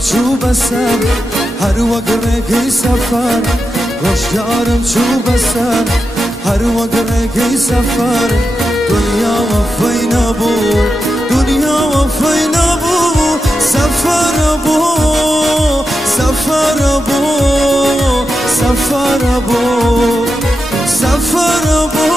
بسر هر وقت رگی سفر روشگارم چو بسر هر وقت رگی سفر. دنیا و فینا بو دنیا و فینا بو سفر بو سفر بو سفر بو سفر بو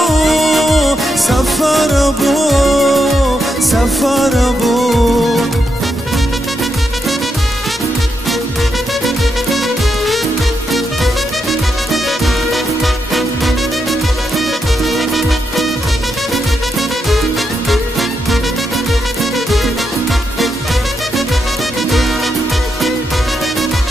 سفر بو سفر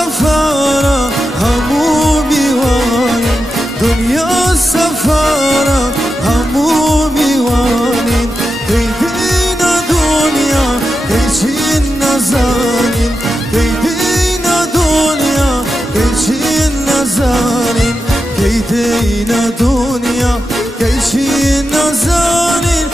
دنیا سفارا همو میوانیم دنیا سفارا همو میوانیم کی دین دنیا کی چین نزانیم کی دین دنیا کی چین نزانیم کی دین دنیا کی چین نزانیم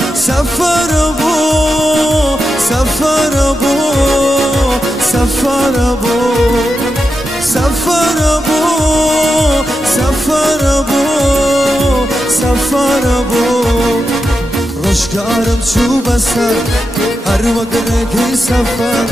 سفر بو سفر بو سفر بو سفر بو سفر بو سفر بو روشگارم چو بسر هر وقت رگی سفر.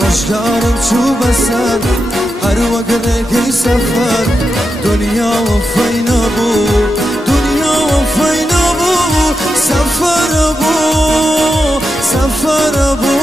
روشگارم چو بسر هر وقت رگی سفر. دنیا و فینا بو دنیا و فینا بو. سفر بو سفر بو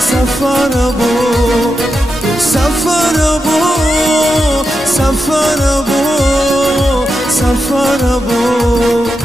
سفر بو سفر بو سفر بو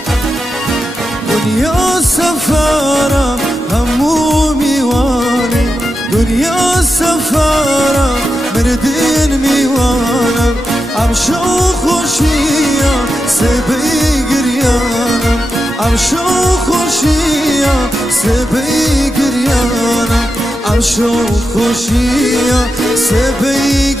دنیا سفارم همو میوانم دنیا سفارم مردین میوانم. امشو خوشیم سبی گریانم. امشو خوشیم سبی گریانم. امشو خوشیم سبی گریانم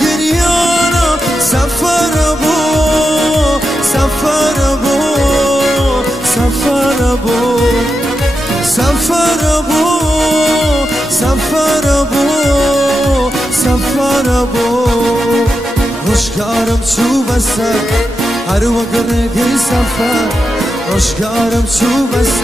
روزگارم تو بسک هر وقته گی سفر روزگارم تو بسک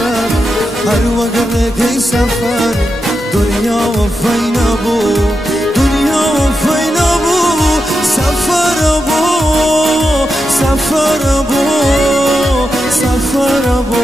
هر وقته گی سفر دنیا و فاین ابو دنیا و فاین ابو سفر ابو سفر ابو سفر ابو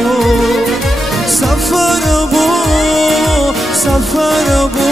سفر ابو